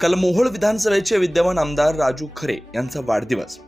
कलमोहोळ विधानसभेचे विद्यमान आमदार राजू खरे यांचा वाढदिवस.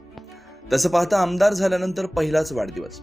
तसं पाहता आमदार झाल्यानंतर पहिलाच वाढदिवस.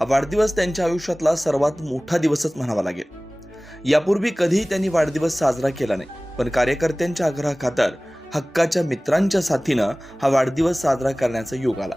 हा वाढदिवस त्यांच्या आयुष्यातला सर्वात मोठा दिवसच म्हणावा लागेल. यापूर्वी कधीही त्यांनी वाढदिवस साजरा केला नाही पण कार्यकर्त्यांच्या आग्रहाखातर हक्काच्या मित्रांच्या साथीनं हा वाढदिवस साजरा करण्याचा योग आला.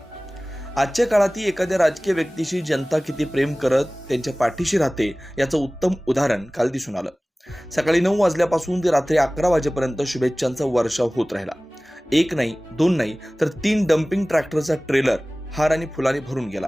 आजच्या काळातही एखाद्या राजकीय व्यक्तीशी जनता किती प्रेम करत त्यांच्या पाठीशी राहते याचं उत्तम उदाहरण काल दिसून आलं. सकाळी नऊ वाजल्यापासून ते रात्री अकरा वाजेपर्यंत शुभेच्छांचा वर्षाव होत राहिला. एक नाही दोन नाही तर तीन डम्पिंग ट्रॅक्टरचा ट्रेलर हार आणि फुलाने भरून गेला.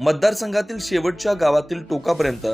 मतदारसंघातील शेवटच्या गावातील टोकापर्यंत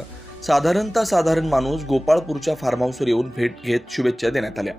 साधारणतः साधारण माणूस गोपाळपूरच्या फार्म हाऊसवर येऊन भेट घेत शुभेच्छा देण्यात आल्या.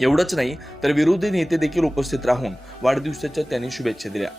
एवढंच नाही तर विरोधी नेते देखील उपस्थित राहून वाढदिवसाच्या त्यांनी शुभेच्छा दिल्या.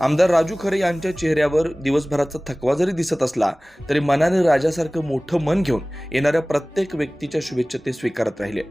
आमदार राजू खरे यांच्या चेहऱ्यावर दिवसभराचा थकवा जरी दिसत असला तरी मनाने राजासारखं मोठं मन घेऊन येणाऱ्या प्रत्येक व्यक्तीच्या शुभेच्छा ते स्वीकारत राहिले.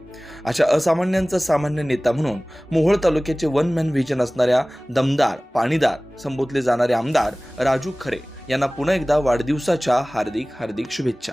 अशा असामान्यांचा सामान्य नेता म्हणून मोहोळ तालुक्याचे वन मॅन व्हिजन असणाऱ्या दमदार पाणीदार संबोधले जाणारे आमदार राजू खरे यांना पुन्हा एकदा वाढदिवसाच्या हार्दिक हार्दिक शुभेच्छा.